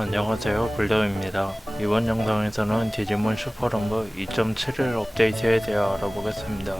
안녕하세요. 불더입니다. 이번 영상에서는 디지몬 슈퍼럼블 2.7을 업데이트에 대해 알아보겠습니다.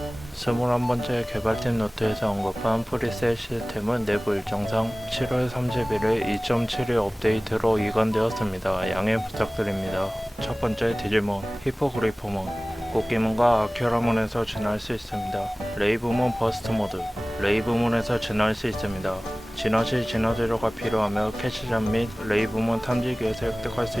21번째 개발팀 노트에서 언급한 프리셋 시스템은 내부 일정상 7월 30일에 2.7의 업데이트로 이관되었습니다. 양해 부탁드립니다. 첫 번째 디지몬 히포그리포몬 꽃기문과 아큐라문에서 진화할 수 있습니다. 레이브문 버스트 모드. 레이브문에서 진화할 수 있습니다. 진화 시 진화 재료가 필요하며 캐치전 및 레이브문 탐지기에서 획득할 수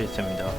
있습니다.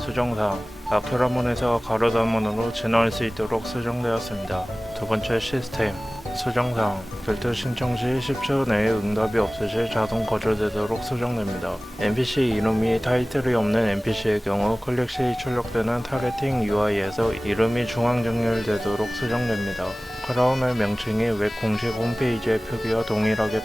수정사항 아큐라문에서 가로다문으로 진화할 수 있도록 수정되었습니다. 두 번째 시스템 수정사항 별도 신청 시 10초 내에 응답이 없으실 자동 거절되도록 수정됩니다. NPC 이름이 타이틀이 없는 NPC의 경우 클릭 시 출력되는 타겟팅 UI에서 이름이 중앙 정렬되도록 수정됩니다. 크라운의 명칭이 웹 공식 홈페이지의 표기와 동일하게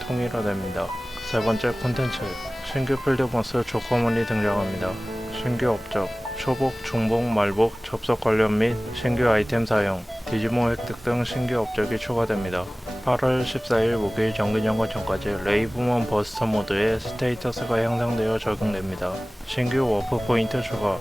통일화됩니다. 세 번째 콘텐츠 신규 필드보스 조커문이 등장합니다. 신규 업적 초복, 중복, 말복, 접속 관련 및 신규 아이템 사용, 디지몬 획득 등 신규 업적이 추가됩니다. 8월 14일 목요일 정기 점검 전까지 레이브먼 버스터 모드의 스테이터스가 향상되어 적용됩니다. 신규 워프 포인트 추가,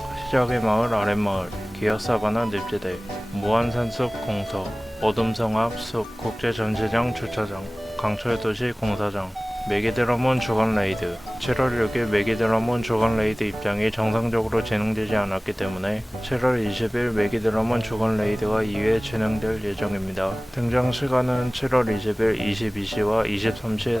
시작의 마을 아랫마을, 기어 사바나 늪지대, 무한산숲 공서, 어둠성합 숲 국제전시장 주차장, 강철도시 공사장, 메기드라몬 주간 레이드 7월 6일 메기드라몬 주간 레이드 입장이 정상적으로 진행되지 않았기 때문에 7월 20일 메기드라몬 주간 레이드가 2회 진행될 예정입니다. 등장 시간은 7월 20일 22시와 23시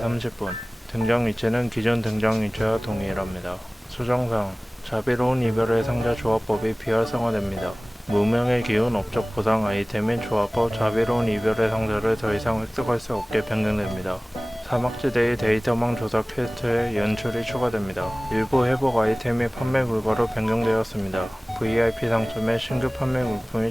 30분 등장 위치는 기존 등장 위치와 동일합니다. 수정상 자비로운 이별의 상자 조합법이 비활성화됩니다. 무명의 기운 업적 보상 아이템인 조합법 자비로운 이별의 상자를 더 이상 획득할 수 없게 변경됩니다. 사막지대의 데이터망 조사 퀘스트에 연출이 추가됩니다. 일부 회복 아이템이 판매 물가로 변경되었습니다. VIP 상점에 신규 판매 물품이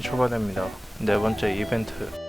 추가됩니다. 네 번째 이벤트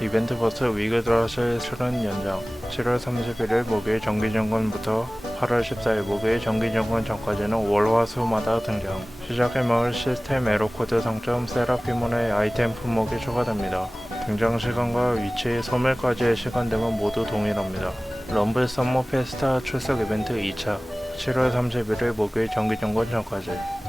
이벤트 버스 위그드라실 실은 연장 7월 31일 목요일 정기점검부터 8월 14일 목요일 정기점검 전까지는 월화수마다 등장 시작의 마을 시스템 에러코드 상점 세라피몬의 아이템 품목이 추가됩니다. 등장 시간과 위치, 소멸까지의 시간 등은 모두 동일합니다. 럼블 썸머 페스타 출석 이벤트 2차 7월 31일 목요일 정기점검 전까지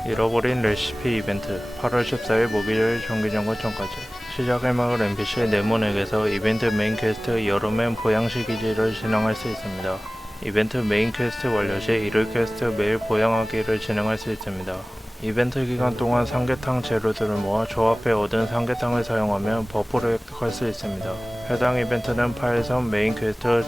잃어버린 레시피 이벤트 8월 14일 목요일 정기점검 전까지 시작의 마을 NPC 네모넥에서 이벤트 메인 퀘스트 여름엔 보양식 기지를 진행할 수 있습니다. 이벤트 메인 퀘스트 완료 시 일일 퀘스트 매일 보양하기를 진행할 수 있습니다. 이벤트 기간 동안 삼계탕 재료들을 모아 조합해 얻은 삼계탕을 사용하면 버프를 획득할 수 있습니다. 해당 이벤트는 파일섬 메인 퀘스트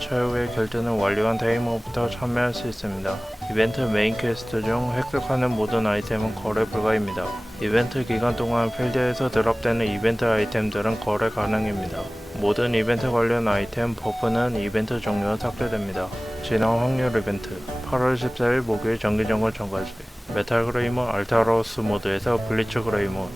최후의 결제는 완료한 타이머부터 참여할 수 있습니다. 이벤트 메인 퀘스트 중 획득하는 모든 아이템은 거래 불가입니다. 이벤트 기간 동안 필드에서 드랍되는 이벤트 아이템들은 거래 가능입니다. 모든 이벤트 관련 아이템 버프는 이벤트 종료 후 삭제됩니다. 진화 확률 이벤트 8월 14일 목요일 정기점검 전까지 메탈 그레이몬 알타로스 모드에서 블리츠 그레이몬,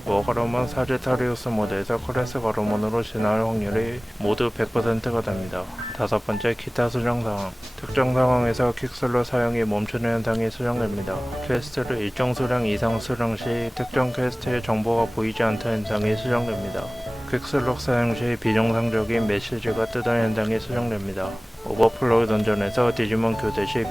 워가로몬 사지타리우스 모드에서 크레스 가로몬으로 진화할 확률이 모두 100%가 됩니다. 다섯 번째 기타 수정 상황 특정 상황에서 퀵슬로 사용이 멈추는 현상이 수정됩니다. 퀘스트를 일정 수량 이상 수령 시 특정 퀘스트의 정보가 보이지 않던 현상이 수정됩니다. 퀵슬록 사용 시 비정상적인 메시지가 뜨던 현상이 수정됩니다. 오버플로우 던전에서 디지몬 교대 시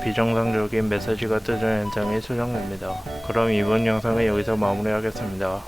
비정상적인 메시지가 뜨는 현상이 수정됩니다. 그럼 이번 영상은 여기서 마무리하겠습니다.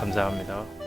감사합니다.